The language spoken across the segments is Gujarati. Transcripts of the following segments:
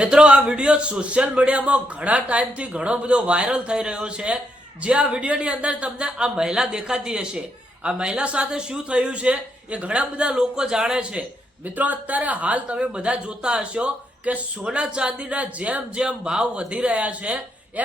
મિત્રો, આ વીડિયો સોશિયલ મીડિયામાં ઘણા ટાઈમથી ઘણો બધો વાયરલ થઈ રહ્યો છે, જે આ વિડીયોની અંદર તમને આ મહિલા દેખાતી હશે. આ મહિલા સાથે શું થયું છે એ ઘણા બધા લોકો જાણે છે. મિત્રો, અત્યારે હાલ તમે બધા જોતા હશો કે સોના ચાંદીના જેમ જેમ ભાવ વધી રહ્યા છે,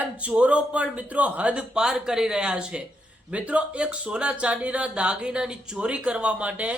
એમ ચોરો પણ મિત્રો હદ પાર કરી રહ્યા છે. મિત્રો, એક સોના ચાંદીના દાગીનાની ચોરી કરવા માટે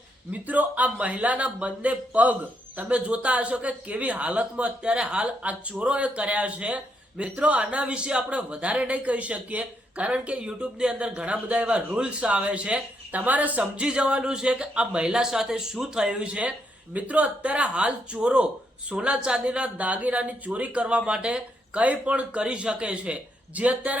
મિત્રો આ મહિલાના બંને પગ તમે જોતા હશો કે કેવી હાલતમાં અત્યારે હાલ આ ચોરોએ કર્યા છે. મિત્રો, આના વિશે આપણે વધારે નહીં કહી શકીએ, કારણ કે યુટ્યુબની અંદર ઘણા બધા એવા રૂલ્સ આવે છે. તમારે સમજી જવાનું છે કે આ મહિલા સાથે શું થયું છે. મિત્રો, અત્યારે હાલ ચોરો સોના ચાંદીના દાગીનાની ચોરી કરવા માટે કંઈ પણ કરી શકે છે. જે અત્યારે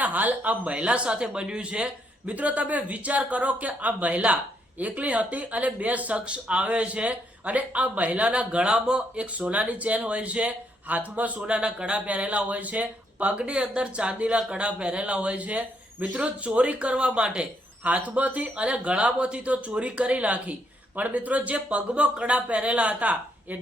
હાલ આ મહિલા સાથે બન્યું છે. મિત્રો, તમે વિચાર કરો કે આ મહિલા એકલી હતી અને બે શખ્સ આવે છે. અને આ મહિલાના ગળામાં એક સોનાની ચેન હોય છે, હાથમાં સોનાના કડા પહેરેલા હોય છે, પગની અંદર ચાંદીના કડા પહેરેલા હોય છે. મિત્રો, ચોરી કરવા માટે હાથમાંથી અને ગળામાંથી તો ચોરી કરી નાખી, પણ મિત્રો, જે પગમાં કડા પહેરેલા હતા, એ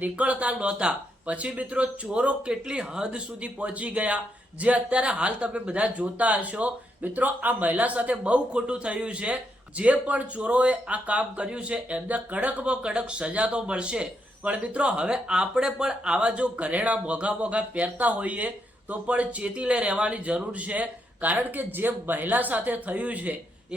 નીકળતા નહોતા. પછી મિત્રો, ચોરો કેટલી હદ સુધી પહોંચી ગયા, જે અત્યારે હાલ તમે બધા જોતા હશો. મિત્રો, આ મહિલા સાથે બહુ ખોટું થયું છે. જે પણ ચોરોએ આ કામ કર્યું છે, એમને કડકમાં કડક સજા તો મળશે. પણ મિત્રો, હવે આપણે પણ આવા જો ઘરેણા મોઘા મોઘા પહેરતા હોઈએ, તો પણ ચેતીલે રહેવાની જરૂર છે. કારણ કે જે મહિલા સાથે થયું છે, એ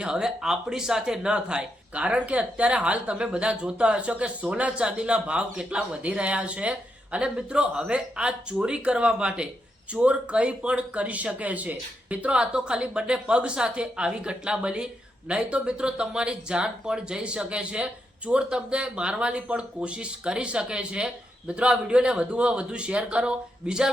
હવે આપણી સાથે ન થાય. કારણ કે અત્યારે હાલ તમે બધા જોતા હશો કે સોના ચાંદીના ભાવ કેટલા વધી રહ્યા છે. અને મિત્રો, હવે આ ચોરી કરવા માટે ચોર કંઈ પણ કરી શકે છે. મિત્રો, આ તો ખાલી બંને પગ સાથે આવી ઘટના બની. નહીં તો મિત્રો તમારી જાન પણ જઈ શકે છે. ચોર તમને મારવાની પણ કોશિશ કરી શકે છે. મિત્રો આ વિડીયોને વધુમાં વધુ શેર કરો. બીજા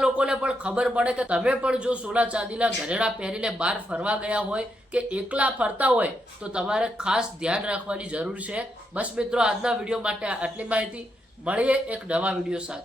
લોકોને પણ ખબર પડે કે તમે પણ જો સોના ચાંદીના ઘરેણા પહેરીને બહાર ફરવા ગયા હોય કે એકલા ફરતા હોય તો તમારે ખાસ ધ્યાન રાખવાની જરૂર છે. બસ મિત્રો, આજના વીડિયો માટે આટલી માહિતી. મળીએ એક નવા વીડિયો સાથે.